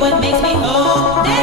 what makes me whole.